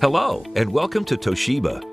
Hello, and welcome to Toshiba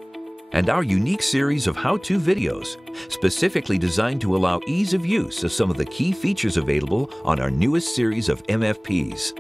and our unique series of how-to videos, specifically designed to allow ease of use of some of the key features available on our newest series of MFPs.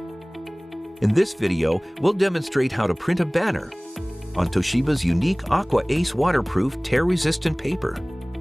In this video, we'll demonstrate how to print a banner on Toshiba's unique Aqua Ace waterproof tear-resistant paper.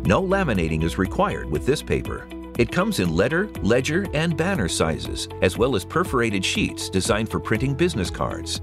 No laminating is required with this paper. It comes in letter, ledger, and banner sizes, as well as perforated sheets designed for printing business cards.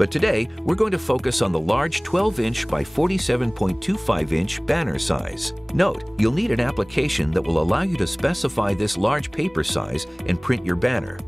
But today, we're going to focus on the large 12-inch by 47.25-inch banner size. Note, you'll need an application that will allow you to specify this large paper size and print your banner.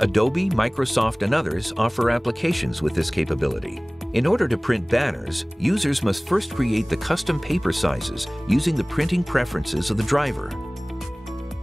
Adobe, Microsoft, and others offer applications with this capability. In order to print banners, users must first create the custom paper sizes using the printing preferences of the driver.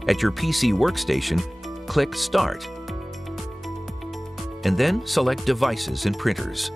At your PC workstation, click Start and then select Devices and Printers.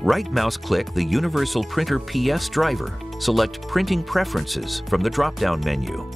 Right-mouse click the Universal Printer PS driver. Select Printing Preferences from the drop-down menu.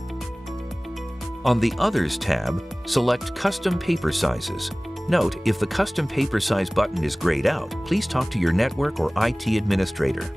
On the Others tab, select Custom Paper Sizes. Note, if the Custom Paper Size button is grayed out, please talk to your network or IT administrator.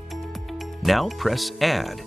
Now press Add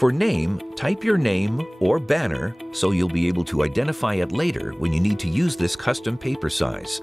for name, type your name or banner so you'll be able to identify it later when you need to use this custom paper size.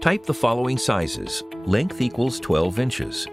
Type the following sizes. Length equals 12 inches.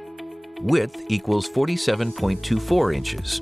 Width equals 47.24 inches.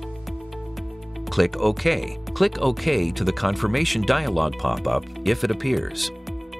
Click OK. Click OK to the confirmation dialog pop-up if it appears.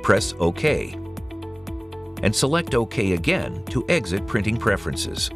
Press OK. And select OK again to exit printing preferences.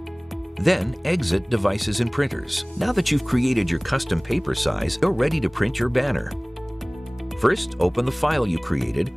Then exit Devices and Printers. Now that you've created your custom paper size, you're ready to print your banner. First, open the file you created.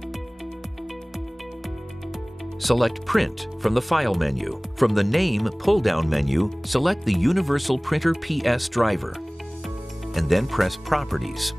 Select Print from the File menu. From the Name pull-down menu, select the Universal Printer PS driver, and then press Properties.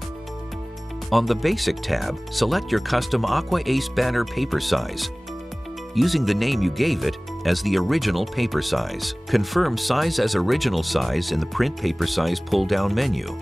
On the Basic tab, select your custom Aqua Ace banner paper size. Using the name you gave it, as the original paper size. Confirm Size as Original Size in the Print Paper Size pull-down menu.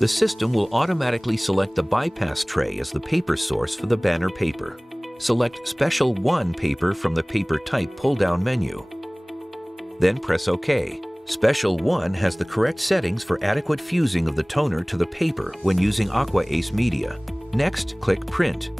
The system will automatically select the bypass tray as the paper source for the banner paper. Select Special 1 paper from the Paper Type pull-down menu. Then press OK. Special 1 has the correct settings for adequate fusing of the toner to the paper when using Aqua Ace media. Next, click Print.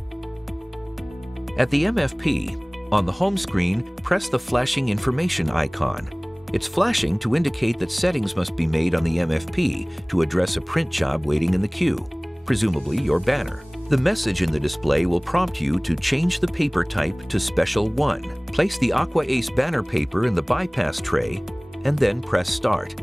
At the MFP, on the home screen, press the flashing information icon. It's flashing to indicate that settings must be made on the MFP to address a print job waiting in the queue, presumably your banner. The message in the display will prompt you to change the paper type to Special 1. Place the Aqua Ace banner paper in the bypass tray, and then press Start.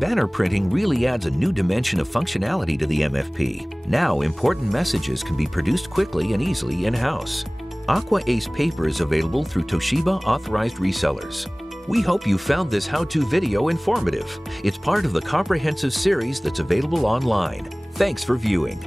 Banner printing really adds a new dimension of functionality to the MFP. Now, important messages can be produced quickly and easily in-house. Aqua Ace paper is available through Toshiba authorized resellers. We hope you found this how-to video informative. It's part of the comprehensive series that's available online. Thanks for viewing.